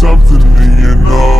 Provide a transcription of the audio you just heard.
something that you know.